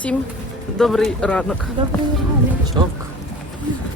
всім добрий ранок. Добрий раночок.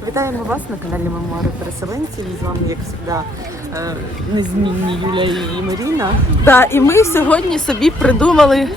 Вітаємо вас на каналі Мемуари переселенців. З вами, як завжди, е, незмінні Юля і Маріна. Да, і ми сьогодні собі придумали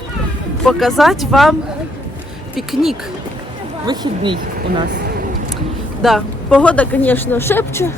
показати вам пікнік. Вихідний у нас. Да, погода, звісно, шепче,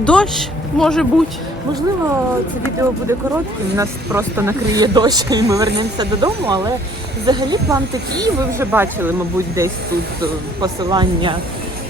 дощ може бути. Можливо, це відео буде коротким. Нас просто накриє дощ і ми вернемося додому. Але взагалі план такий. Ви вже бачили, мабуть, десь тут е, посилання.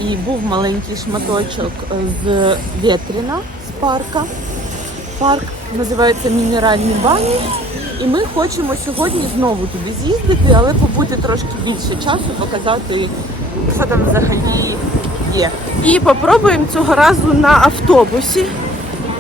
І був маленький шматочок е, з Вєтріна з парка. Парк називається Мінеральні бані. І ми хочемо сьогодні знову туди з'їздити, але побути трошки більше часу, показати, що там взагалі є. І попробуємо цього разу на автобусі.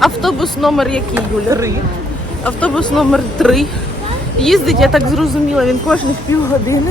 Автобус номер який, Юля? Автобус номер 3. Їздить, я так зрозуміла, він кожних півгодини.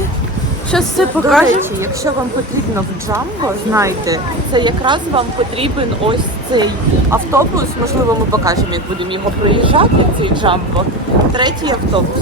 Зараз все До покажемо. речі, якщо вам потрібно в Джамбо, знайте, це якраз вам потрібен ось цей автобус. Можливо, ми покажемо, як будемо його проїжджати, цей Джамбо. Третій автобус.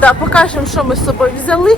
Да, покажемо, що ми з собою взяли.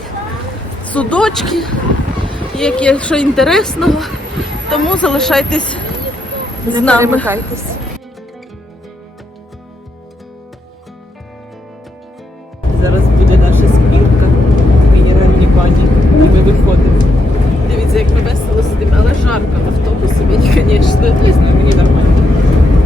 Судочки, які що інтересного. Тому залишайтесь з Не нами. перемикайтесь. Виходимо. Дивіться, як ми весело сидимо, але жарко в автобусі мені, звісно. Не знаю, мені нормально.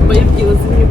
Моє тіло землі.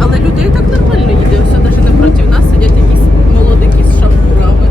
Але людей так нормально їде. Ось навіть напроти нас сидять якісь молодики з шампурами.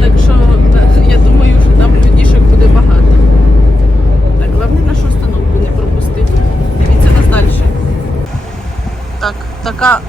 Так що я думаю, що там людішок буде багато. Так, головне нашу установку не пропустити. Дивіться нас далі. Так, така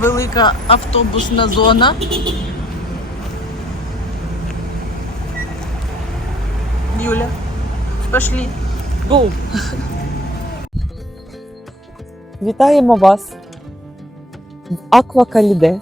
велика автобусна зона. Юля, пошли. Гоу! Вітаємо вас в Аквакаліде.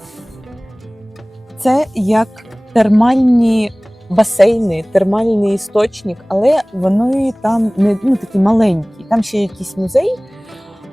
Це як термальні басейни, термальний істочник, але вони там не ну, такі маленькі. Там ще якийсь музей.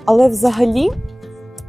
Але взагалі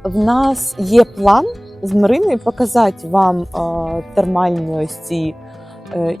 в нас є план з Мариною показати вам е, термальні ось ці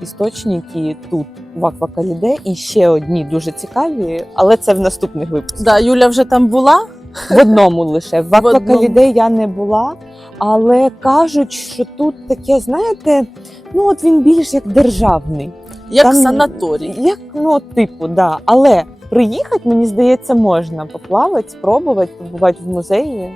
істочники тут в Аквакаліде. І ще одні дуже цікаві, але це в наступних випусках. Да, Юля вже там була. В одному лише. В. Аквакаліде я не була, але кажуть, що тут таке, знаєте, ну от він більш як державний. Як Там- санаторій. Як, ну, типу, да. Але приїхати, мені здається, можна поплавати, спробувати, побувати в музеї.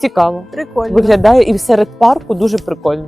Цікаво. Прикольно. Виглядає і серед парку дуже прикольно.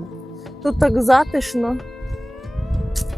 Тут так затишно.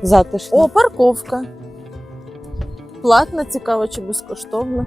Затишно. О, парковка. Платна, цікаво чи безкоштовна.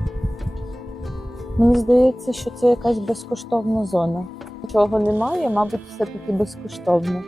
Мені здається, що це якась безкоштовна зона. Нічого немає, мабуть, все-таки безкоштовно.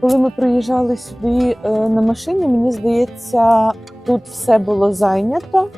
Коли ми приїжджали сюди е, на машині, мені здається, тут все було зайнято.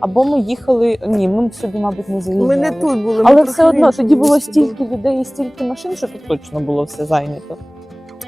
Або ми їхали. Ні, ми сюди, мабуть, не заїжджали. Ми не тут були. ми Але все одно тоді було стільки людей і стільки машин, що тут точно було все зайнято.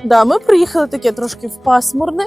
Да, ми приїхали таке трошки в пасмурне.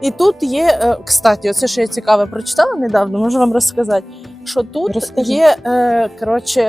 І тут є, е, кстати, оце що я цікаве прочитала недавно, можу вам розказати, що тут Розкажи. є е, коротше,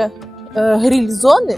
е, гриль-зони,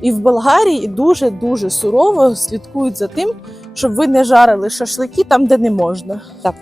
і в Болгарії дуже-дуже сурово слідкують за тим, щоб ви не жарили шашлики там, де не можна. Так.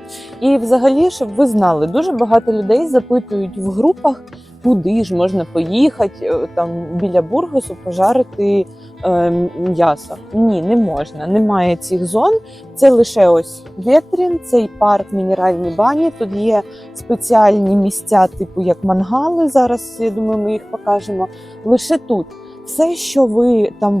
І взагалі, щоб ви знали, дуже багато людей запитують в групах, куди ж можна поїхати е, там біля Бургосу пожарити е, м'ясо. Ні, не можна. Немає цих зон. Це лише ось Вєтрін, цей парк мінеральні бані. Тут є спеціальні місця, типу як мангали. Зараз я думаю, ми їх покажемо. Лише тут. Все, що ви там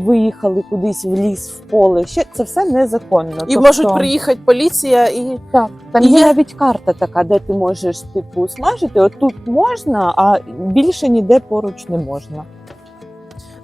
виїхали кудись в ліс, в поле, ще це все незаконно. І Тобто- можуть приїхати поліція і так, там І є є- навіть карта така, де ти можеш типу смажити. От тут можна, а більше ніде поруч не можна.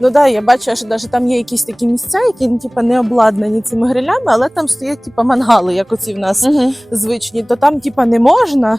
Ну да, я бачу, що навіть там є якісь такі місця, які типа, не обладнані цими грилями, але там стоять типа мангали, як оці в нас Угу. звичні. То там, типа, не можна.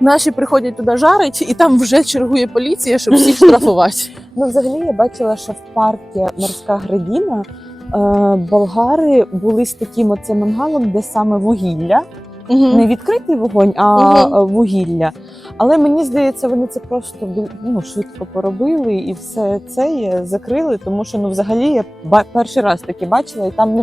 Наші приходять туди жарить, і там вже чергує поліція, щоб всіх штрафувати. Ну, взагалі, я бачила, що в парку морська градіна е, болгари були з таким оце мангалом, де саме вугілля. Угу. не відкритий вогонь, а е, вугілля. Але мені здається, вони це просто ну, швидко поробили і все це закрили, тому що ну, взагалі я ба- перший раз таке бачила, і там не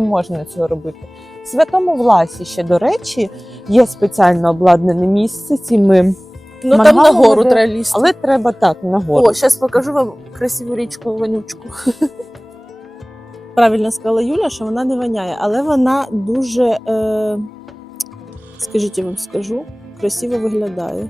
можна цього робити. В святому власі ще, до речі, є спеціально обладнане місце цими, Ну там Мангал нагору буде, треба лізти. але треба так нагору. О, зараз покажу вам красиву річку вонючку. Правильно сказала Юля, що вона не воняє, але вона дуже, е, скажіть, я вам скажу, красиво виглядає.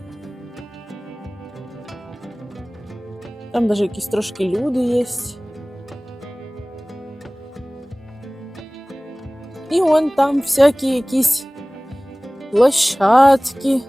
Там навіть якісь трошки люди є. І вон там всякі якісь площадки,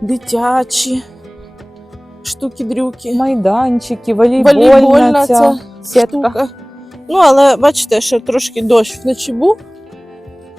дитячі штуки-дрюки. Майданчики, волейбольна, волейбольна ця ця сітка. штука. Ну, але бачите, що трошки дощ вночі був.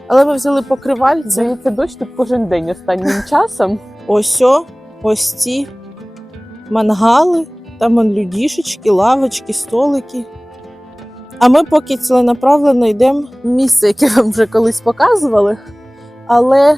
Але ми взяли покривальце. Здається, дощ тут кожен день останнім часом. Ось о, ось ці мангали, там он людішечки, лавочки, столики. А ми поки ціленаправленно йдемо в місце, яке вам вже колись показували. Але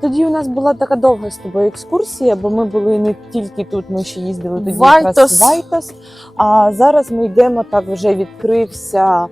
Тоді у нас була така довга з тобою екскурсія, бо ми були не тільки тут, ми ще їздили тоді Вайтос. Вайтос. А зараз ми йдемо так, вже відкрився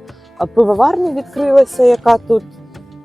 пивоварня відкрилася, яка тут,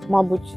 мабуть,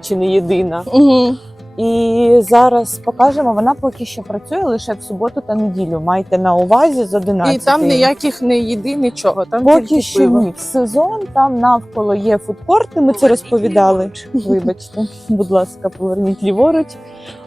чи не єдина. угу. І зараз покажемо, вона поки що працює лише в суботу та неділю. Майте на увазі з 11. і там ніяких не їди, нічого. Там Поки тільки що пиво. ні. В сезон там навколо є фудкорти. Ми це розповідали. Вибачте, будь ласка, поверніть ліворуч.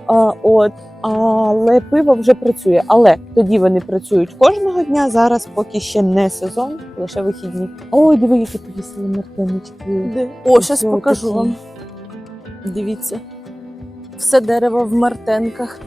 А, от, але пиво вже працює. Але тоді вони працюють кожного дня. Зараз поки ще не сезон, лише вихідні. Ой, диви, які повісили мартиночки. О, зараз покажу такі. вам. Дивіться. Все дерево в мартенках.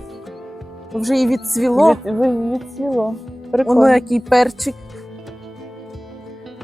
Вже і відцвіло. Від, ви- відцвіло. Воно який перчик.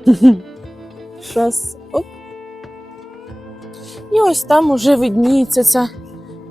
Щас. Оп. І ось там уже видніється ця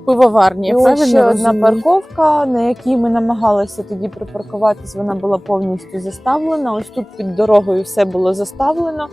пивоварня. І ось ще одна парковка, на якій ми намагалися тоді припаркуватись, вона була повністю заставлена. Ось тут під дорогою все було заставлено,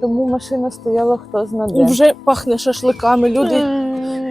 тому машина стояла хто зна де. Вже пахне шашликами. Люди.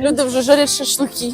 Люди вже жарять шашлики.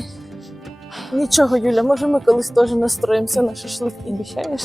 Нічого, Юля, може ми колись теж настроїмося на шашлики. Обіщаєш?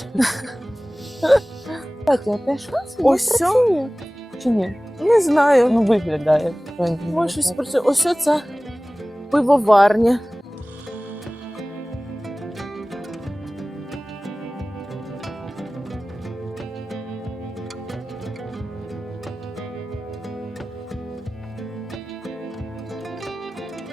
Кстати, а теж Ось працює? Чи ні? Не знаю. Ну, виглядає. Може щось працює. Ось ця пивоварня.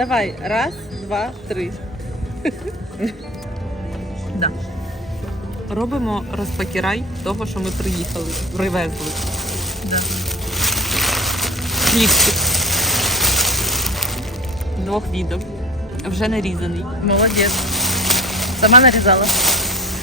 Давай, раз, два, три. Робимо розпакірай того, що ми приїхали, привезли. Да. Хлібчик. Двох відок. Вже нарізаний. Молодець. Сама нарізала.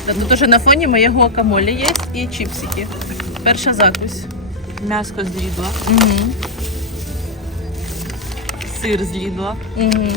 Да, Тут уже на фоні моє гуакамоле є і чіпсики. Перша закусь. М'ясо з лідла, Угу. Сир з лідла, Угу.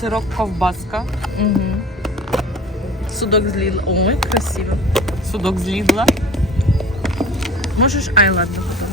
сирок ковбаска, Угу. Судок з Лідла. Ой, красиво. судок з лідла, Можеш, ай, ладно, потом.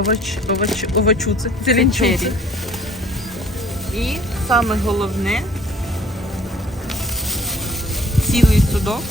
Овоч, овоч, овочуци. Зеленчуці. Зеленчуци. І саме головне цілий судок,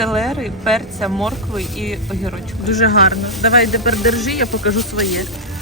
селери, перця, моркви і огірочку. Дуже гарно. Давай тепер держи, я покажу своє.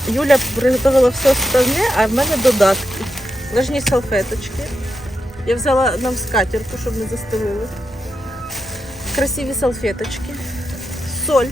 Юля приготувала все остальне, а в мене додатки. Лежні салфеточки. Я взяла нам скатірку, щоб не застелили. Красиві салфеточки. Соль.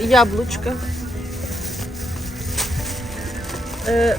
яблучка, е,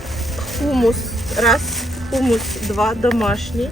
хумус раз, хумус два, домашній,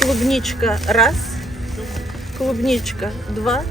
клубничка раз, клубничка два,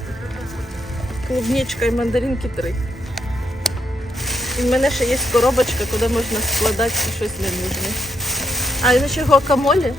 клубничка і мандаринки три. І в мене ще є коробочка, куди можна складати щось ненужне. А іначе гуакамолі,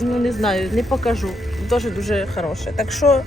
ну не знаю, не покажу. Теж дуже хороше. Так що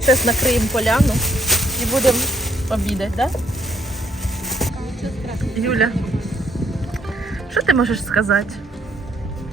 зараз накриємо поляну і будемо обідати, так? Да? Юля, що ти можеш сказати?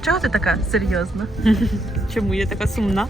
Чого ти така серйозна? Чому я така сумна?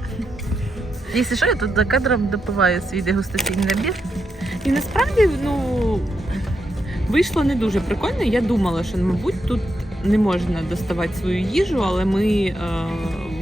Якщо що, я тут за кадром допиваю свій дегустаційний набір. І насправді, ну вийшло не дуже прикольно. Я думала, що мабуть тут не можна доставати свою їжу, але ми е,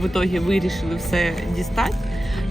в ітогі вирішили все дістати.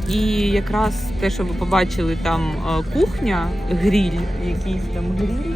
І якраз те, що ви побачили, там е, кухня, гріль, якийсь там гріль.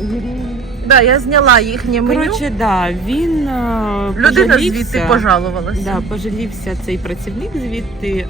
Гріль. Да, я зняла їхнє меню. Коротше, да, він е, Людина пожалівся- звідти пожалувалася. Да, пожалівся цей працівник звідти е,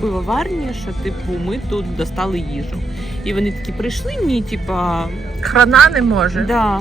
пивоварні, що типу ми тут достали їжу. І вони такі прийшли мені, типа, Храна не може. да,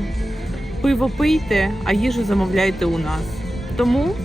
пиво пийте, а їжу замовляйте у нас. Тому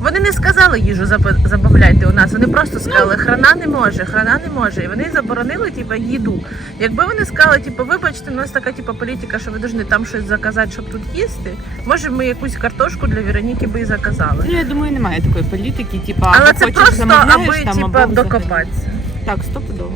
Вони не сказали їжу заб- забавляйте у нас. Вони просто сказали, храна не може, храна не може. І вони заборонили типу, їду. Якби вони сказали, типу, вибачте, у нас така типу, політика, що ви повинні там щось заказати, щоб тут їсти. Може, ми якусь картошку для Вероніки би і заказали. ну, я думаю, немає такої політики, типа, Але або це хочеш просто аби там, типу, або докопатися. Так, стопудово.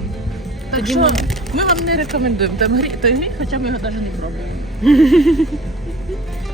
Так Тоді що ми- ми вам не рекомендуємо там грі, той гріх, хоча ми його навіть не пробували.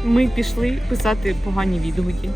Ми пішли писати погані відгуки.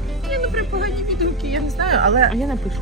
Ну погані відгуки, я не знаю, але А я напишу.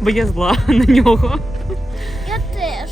Бо я зла на нього. Я теж.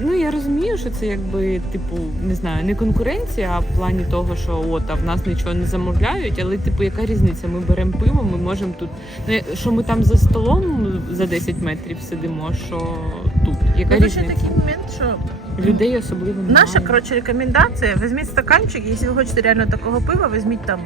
Ну я розумію, що це якби типу не знаю, не конкуренція, а в плані того, що от а в нас нічого не замовляють, але типу, яка різниця? Ми беремо пиво, ми можемо тут. Ну, що ми там за столом за 10 метрів сидимо, що тут. Яка ну, ще різниця? такий момент, що Людей особливо немає. Наша коротше рекомендація: візьміть стаканчик, якщо ви хочете реально такого пива, візьміть там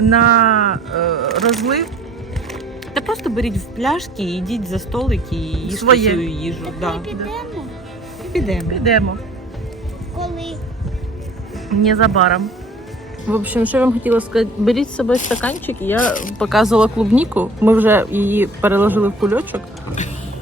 на е, розлив. Та просто беріть в пляшки, і йдіть за столики і їжте Своє. свою їжу. Так Да. ми підемо, Підемо. Підемо коли незабаром. В общем, що я вам хотіла сказати, беріть з собою стаканчик. Я показувала клубніку. Ми вже її переложили в кульочок,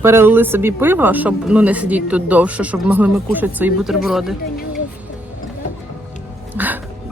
перелили собі пиво, щоб ну не сидіти тут довше, щоб могли ми кушати свої бутерброди. до нього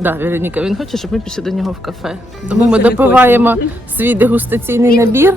Да, Вероніка, він хоче, щоб ми пішли до нього в кафе. Тому Ми ми допиваємо свій дегустаційний набір.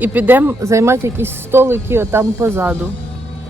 І підемо займати якісь столики отам позаду.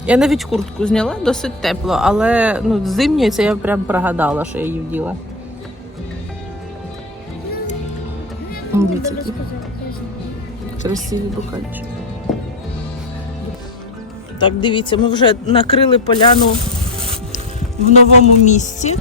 Я навіть куртку зняла, досить тепло, але ну, зимньою це я прям прогадала, що я її вділа. Дивіться, які красиві букальчики. Так, дивіться, ми вже накрили поляну в новому місці.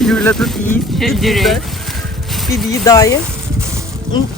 Юля тут їсть. Під'їдає.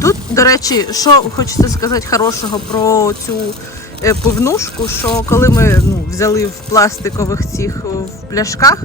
Тут, до речі, що хочеться сказати хорошого про цю е, пивнушку, що коли ми ну, взяли в пластикових цих е, в пляшках,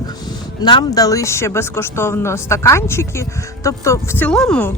нам дали ще безкоштовно стаканчики. Тобто, в цілому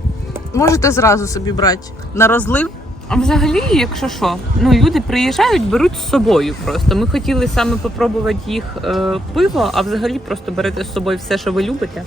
можете зразу собі брати на розлив. А взагалі, якщо що, ну люди приїжджають, беруть з собою просто. Ми хотіли саме попробувати їх е, пиво, а взагалі просто берете з собою все, що ви любите.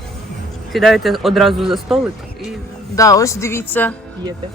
Сідаєте одразу за столик і Да, ось дивіться, п'єте.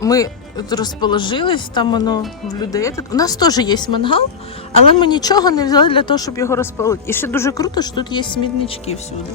ми розположились, там воно в людей. У нас теж є мангал, але ми нічого не взяли для того, щоб його розпалити. І ще дуже круто, що тут є смітнички всюди.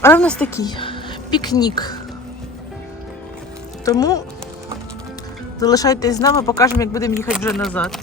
Але в нас такий пікнік. Тому залишайтесь з нами, покажемо, як будемо їхати вже назад.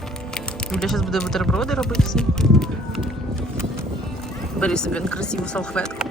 Юля зараз буде бутерброди робити всі. Бери собі красиву салфетку.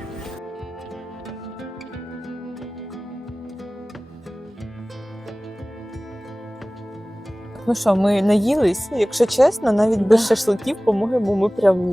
Ну що, ми наїлись, якщо чесно, навіть без шашликів, по-моєму, ми прям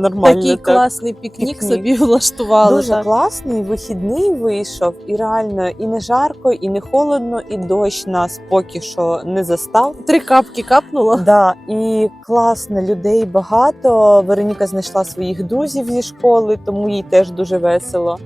нормально. Такий так. класний пікнік, Пікнік. собі влаштували. Дуже так. класний, вихідний вийшов, і реально і не жарко, і не холодно, і дощ нас поки що не застав. Три капки капнуло. Да, і класно, людей багато. Вероніка знайшла своїх друзів зі школи, тому їй теж дуже весело.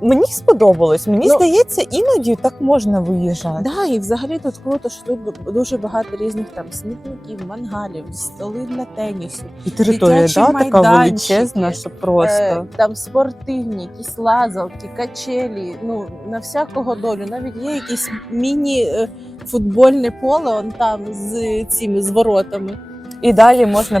Мені сподобалось. Мені Ну- здається, іноді так можна виїжджати. Да, і взагалі тут круто, що тут дуже багато різних там смітників, мангалів, столи для тенісу. І територія да, така величезна, що просто. Е, там спортивні, якісь лазалки, качелі. Ну на всякого долю. Навіть є якісь міні-футбольне поле, он там з цими з воротами. І далі можна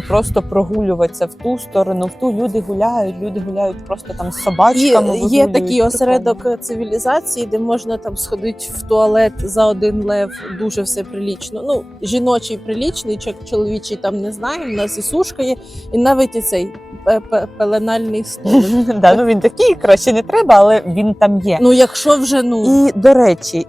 просто прогулюватися в ту сторону, в ту люди гуляють, люди гуляють просто там з собачками. є вигулюють. такий осередок цивілізації, де можна там сходити в туалет за один лев. Дуже все прилічно. Ну, жіночий прилічний, чо- чоловічий там не знаю. У нас і сушка є, і навіть і цей пе- пе- пеленальний столик. Да, ну він такий, краще не треба, але він там є. Ну, якщо вже ну І до речі,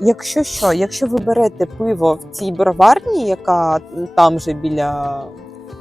якщо що, якщо ви берете пиво в цій броварні, яка там же біля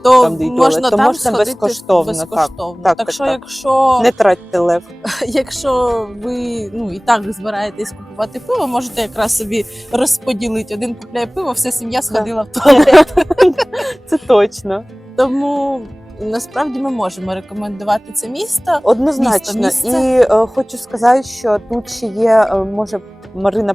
то там, де можна туалет, то там можна сходити безкоштовно, безкоштовно. Так, Так, так, що, так. якщо не тратьте лев. якщо ви ну і так збираєтесь купувати пиво, можете якраз собі розподілити. Один купляє пиво, вся сім'я сходила в туалет. Це точно. Тому насправді ми можемо рекомендувати це місто. Однозначно. Місто, І е, хочу сказати, що тут ще є, е, може, Марина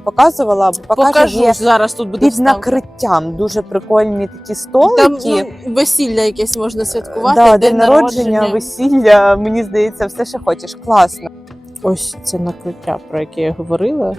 показувала, Покажу є зараз тут буде під вставка. накриттям дуже прикольні такі Там столики. ну, весілля якесь можна святкувати. да, день, народження, весілля, мені здається, все, що хочеш. Класно. Ось це накриття, про яке я говорила,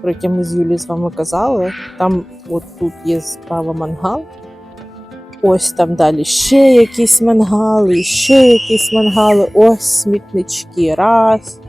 про яке ми з Юлією з вами казали. Там, от тут є справа мангал. Ось там далі ще якісь мангали, ще якісь мангали. Ось смітнички. Раз.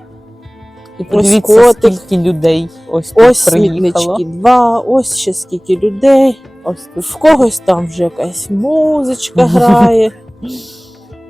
І ось Подивіться, котик. скільки людей ось тут Ось приїхало. смітнички два, ось ще скільки людей. Ось тут. В когось там вже якась музичка грає.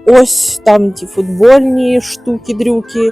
Ось там ті футбольні штуки-дрюки,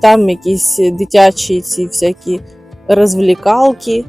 там якісь дитячі ці всякі розвлікалки,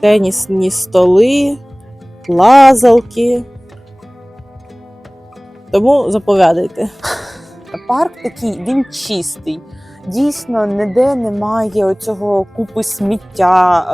тенісні столи, лазалки. Тому заповядайте. Парк такий, він чистий. Дійсно, ніде немає оцього купи сміття,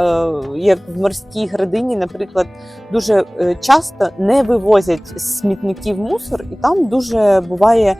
е, як в морській градині, наприклад, дуже е, часто не вивозять з смітників мусор, і там дуже буває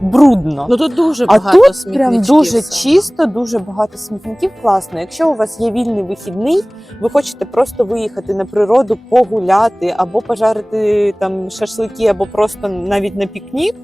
брудно. Ну тут дуже а багато тут прям дуже саме. чисто, дуже багато смітників. Класно. Якщо у вас є вільний вихідний, ви хочете просто виїхати на природу, погуляти або пожарити там шашлики, або просто навіть на пікнік.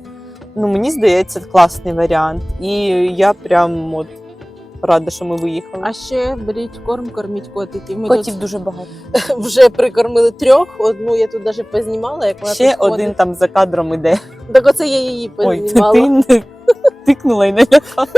Ну мені здається, класний варіант. І я прям от рада, що ми виїхали. А ще беріть корм, корміть котиків. Ми Котів дуже багато. вже прикормили трьох. Одну я тут навіть познімала, як вона Ще тут ходить. один там за кадром іде. Так оце я її Ой, познімала. ти не тикнула і не лякала.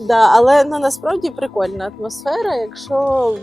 Да, але ну, насправді прикольна атмосфера, якщо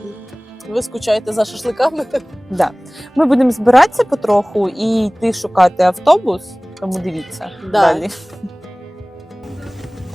ви скучаєте за шашликами. Да. Ми будемо збиратися потроху і йти шукати автобус, тому дивіться Да. далі.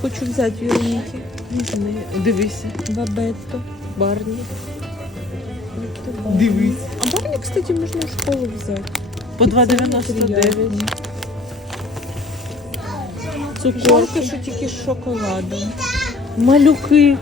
Хочу взяти Вероніки. Візьми. Дивися. Бабетто, Барні. Дивись. А Барні, кстати, можна в школу взяти. По 2,99. Цукорки, що тільки з шоколадом. Малюки.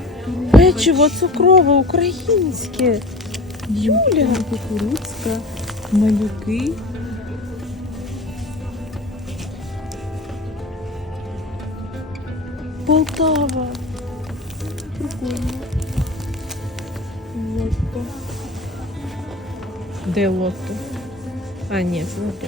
Печиво цукрове, українське. Юля. Кукурудзка. Малюки. Полтава. Прикольно. Лотто. Де лотто? А, ні, це не то.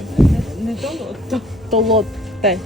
Не то лотто. То лотте.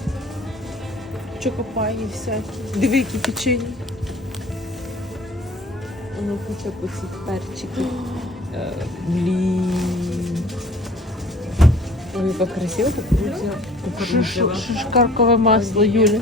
Чокопаї всякі. Диви, які печені. Воно куча цих перчиків. Е, Блін. Ой, яка красива кукурудзя. Шишкаркове масло, Юля.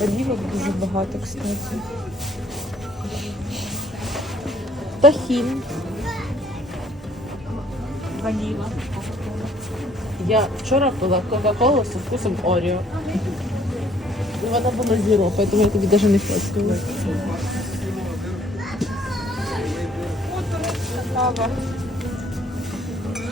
Олівок дуже багато, кстати. Тахін. Ваніла. Я вчора пила Кока-Колу з вкусом Оріо. І вона була зіро, поэтому я тобі навіть не фоткала.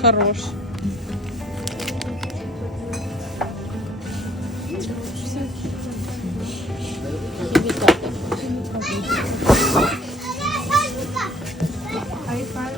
Хорош.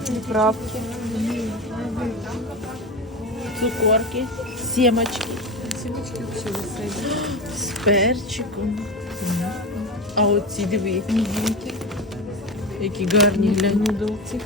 Приправки. Цукорки, семочки. Все веселі. З перчиком. А оці диви, які Мідінки. які гарні глянь.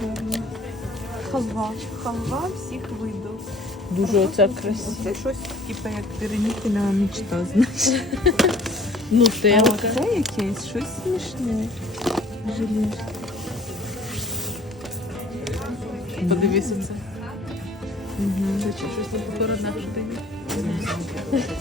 Гарні. Халва. Халва всіх видів. Дуже оце красиво. Це щось типу як Веронікіна мечта, знаєш. А Нутелка. це якесь щось смішне. Желе. Подивися це. Це чи щось на похоронах що дають?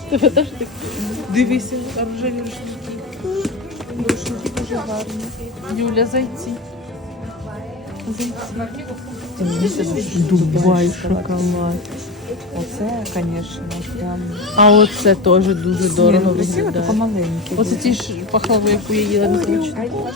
Тебе теж так? Дивися, рожеві рушники. Душеньки дуже гарні. Юля, зайці. Дубай шоколад. Оце, звісно, прям А оце теж дуже дорого ну, красиво, виглядає. маленьке. Оце ті ж пахлаву, яку я їла на смачно.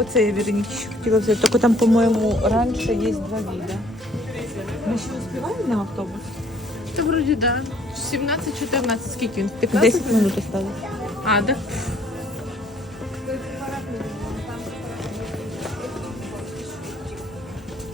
Оце я Вероніки ще хотіла взяти. Тільки там, по-моєму, раніше є два вида. Ми ще успіваємо на автобус? Та вроді да. 17-14, скільки він? 15? 10 минут осталось. А, да?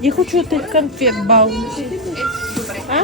Я хочу тих конфет баунті. А?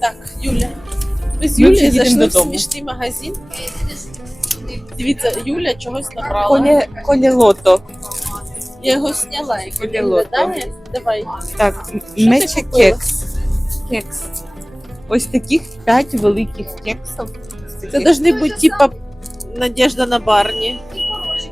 Так, Юля. Ми з Юлією зайшли в смішний магазин. Дивіться, Юля чогось набрала. Коля, Коля Лото. Я його сняла, як він Лото. виглядає. Давай. Так, ти купила? кекс. Кекс. Ось таких 5 великих кексів. Це должны бути типа Надежда на барні.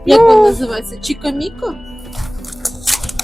Як Ну. він називається? Чікоміко?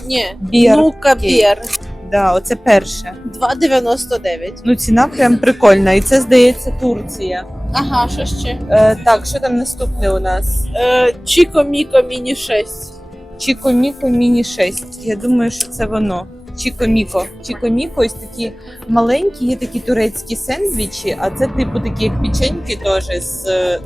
Ні. Бір. Ну-ка, бір. Да, оце перше. 2,99. Ну, ціна прям прикольна. І це, здається, Турція. Ага, що ще? Е, так, що там наступне у нас? Е, Чіко-міко міні 6. Чіко Міко Міні 6. Я думаю, що це воно. Чіко Міко. Чіко Міко ось такі маленькі, є такі турецькі сендвічі, а це типу такі як печеньки теж з е,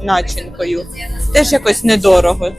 начинкою. Теж якось недорого.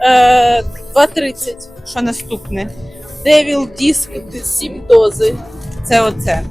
Е, 2,30. Що наступне? Devil Disc 7 дози. Це оце.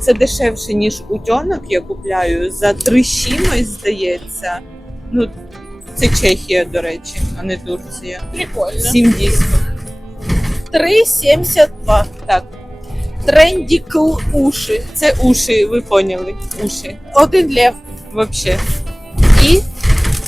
Це дешевше, ніж утьонок я купляю. За три з здається. Ну, це Чехія, до речі, а не Турція. Прикольно. Сім дійсно. 3,72. Так, Тренді кл уші. це уші, ви поняли. Уші. Один лев. Вообще. І.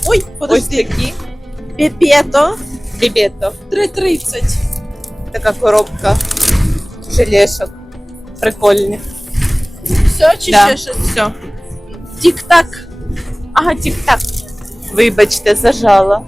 Ой, Ось такі Пепето. бібето. 3,30. Така коробка желешок. Прикольні. Все, чи Да. ще щось? Все. Тік-так. Ага, тік-так. Вибачте, зажала.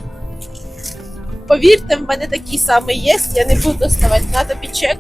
Повірте, в мене такий самий є, я не буду доставати. Надо пічек.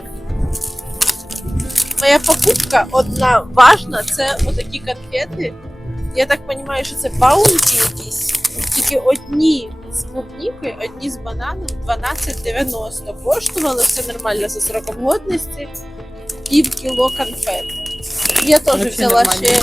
Моя покупка одна важна, це отакі конфети. Я так розумію, що це баунті якісь. Тільки одні з клубнікою, одні з бананом 12,90. Коштували все нормально за сроком годності. Пів кіло конфет. Я теж Вообще взяла нормально. ще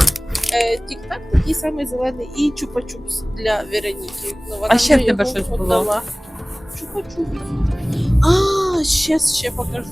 е, тік-так, такий самий зелений, і чупа-чупс для Вероніки. Ну, вона А ще в мені тебе його щось було? Чупа-чупс. А, щас ще покажу.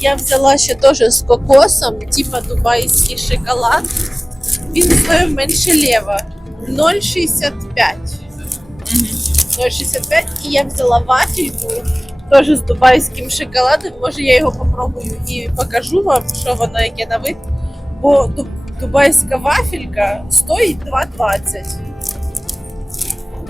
Я взяла ще теж з кокосом, типа дубайський шоколад. Він стоїв менше лева. 0,65. 0,65. І я взяла вафельку теж з дубайським шоколадом. Може я його попробую і покажу вам, що воно яке на вид. Бо ду- дубайська вафелька стоїть 2,20.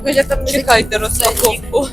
Хоча там не Чекайте розпаковку.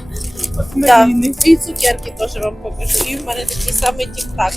так, і цукерки теж вам покажу. І в мене такий самий тік-так.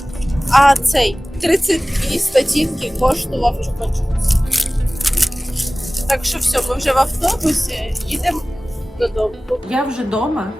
А цей 32 статінки коштував чупа-чупс. Так що все, ми вже в автобусі, їдемо додому. Я вже вдома.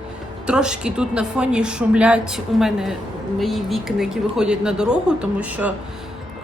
Трошки тут на фоні шумлять у мене мої вікна, які виходять на дорогу, тому що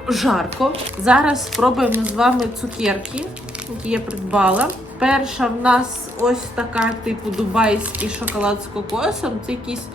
жарко. Зараз спробуємо з вами цукерки, які я придбала. Перша в нас ось така, типу, дубайський шоколад з кокосом. Це якийсь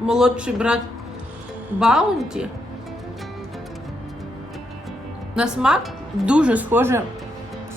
молодший брат Баунті. На смак дуже схоже.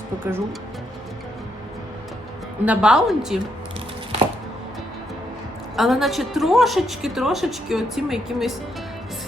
Покажу. На Баунті. Але наче трошечки, трошечки оціми якимись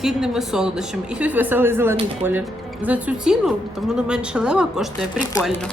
східними солодощами. І веселий зелений колір. За цю ціну, там воно менше лева коштує, прикольно.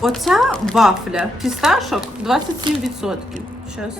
Оця вафля фісташок 27%. Зараз.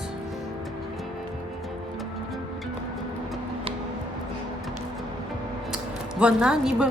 вона ніби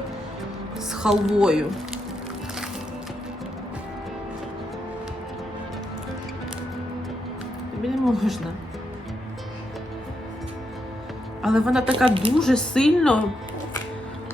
з халвою. Тобі не можна. Але вона така дуже сильно,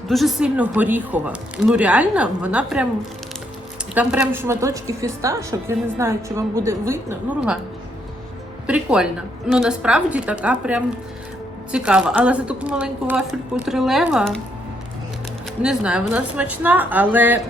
дуже сильно горіхова. Ну реально, вона прям. Там прям шматочки фісташок, я не знаю, чи вам буде видно. Ну, нормально. Прикольно. Ну насправді така прям цікава. Але за таку маленьку вафельку трилева. Не знаю, вона смачна, але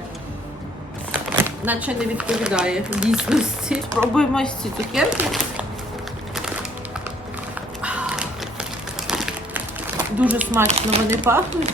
наче не відповідає дійсності. Спробуємо ці цукерки. Дуже смачно вони пахнуть.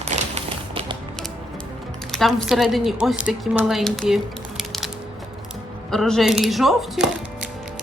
Там всередині ось такі маленькі рожеві і жовті.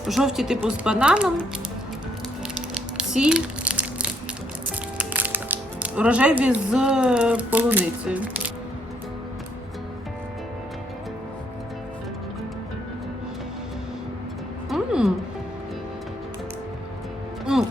Жовті, типу, з бананом. Ці рожеві з полуницею. М. М. Ну,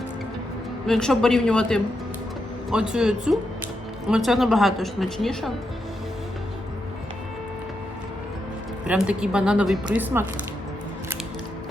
Якщо порівнювати оцю і цю, оця набагато смачніша. Прям такий банановий присмак.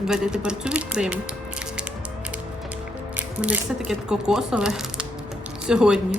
Давайте тепер цю відкриємо. У мене все таке кокосове сьогодні.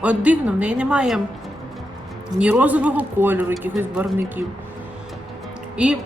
От дивно, в неї немає ні розового кольору, якихось барвників. І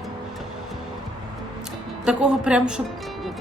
такого прям, щоб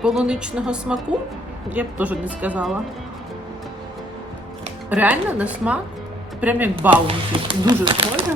полуничного смаку, я б теж не сказала. Реально на смак, прям як баунті. Дуже схоже.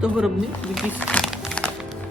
То виробник якийсь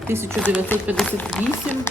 1958.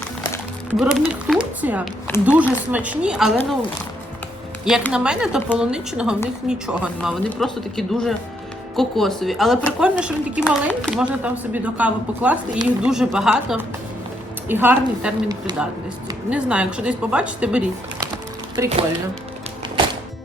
Виробник Турція. Дуже смачні, але ну, як на мене, то полуничного в них нічого нема. Вони просто такі дуже кокосові. Але прикольно, що вони такі маленькі, можна там собі до кави покласти, і їх дуже багато. І гарний термін придатності. Не знаю, якщо десь побачите, беріть. Прикольно.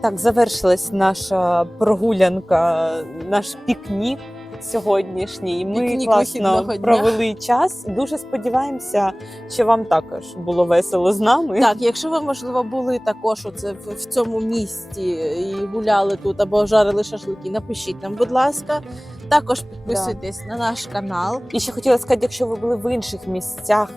Так, завершилась наша прогулянка, наш пікнік сьогоднішній. Ми Пікнік класно вихідного дня. провели час. Дуже сподіваємося, що вам також було весело з нами. Так, якщо ви, можливо, були також оце в, в цьому місті і гуляли тут або жарили шашлики, напишіть нам, будь ласка. Також підписуйтесь на наш канал. І ще хотіла сказати, якщо ви були в інших місцях,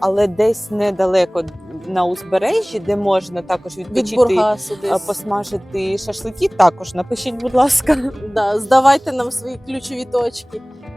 але десь недалеко на узбережжі, де можна також Від відпочити, Бургасу десь. посмажити шашлики, також напишіть, будь ласка. Да, здавайте нам свої ключові точки.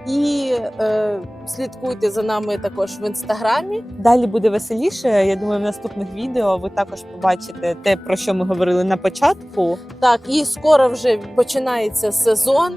І е, слідкуйте за нами також в інстаграмі. Далі буде веселіше. Я думаю, в наступних відео ви також побачите те, про що ми говорили на початку. Так, і скоро вже починається сезон,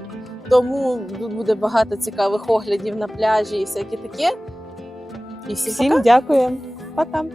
тому тут буде багато цікавих оглядів на пляжі і всяке таке. І всім пока. Дякую, пока.